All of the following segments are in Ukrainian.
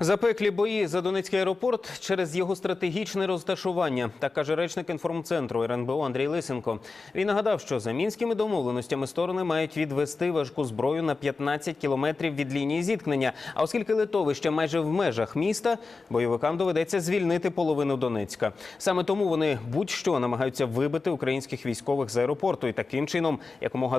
Запеклі бої за Донецький аеропорт через його стратегічне розташування, так каже речник інформцентру РНБО Андрій Лисенко. Він нагадав, що за мінськими домовленостями сторони мають відвести важку зброю на 15 кілометрів від лінії зіткнення. А оскільки литовище майже в межах міста, бойовикам доведеться звільнити половину Донецька. Саме тому вони будь-що намагаються вибити українських військових з аеропорту і таким чином якомога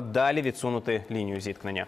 далі відсунути лінію зіткнення.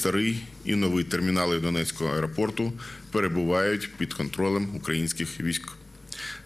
Старий і новий термінали Донецького аеропорту перебувають під контролем українських військ.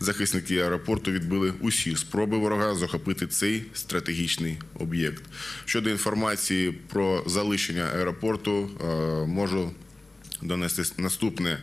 Захисники аеропорту відбили усі спроби ворога захопити цей стратегічний об'єкт. Щодо інформації про залишення аеропорту, е, можу донести наступне.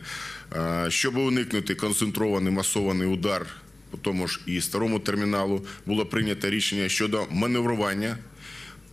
Е, Щоб уникнути концентрований масований удар по тому ж і старому терміналу, було прийнято рішення щодо маневрування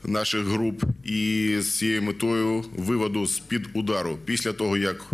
наших груп і з цією метою виводу з-під удару. Після того, як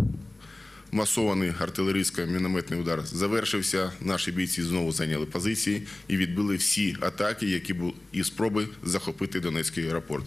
масований артилерійсько-мінометний удар завершився, наші бійці знову зайняли позиції і відбили всі атаки, які були і спроби захопити Донецький аеропорт.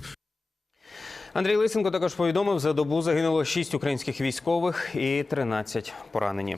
Андрій Лисенко також повідомив, за добу загинуло 6 українських військових і 13 поранені.